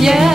fier.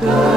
Good.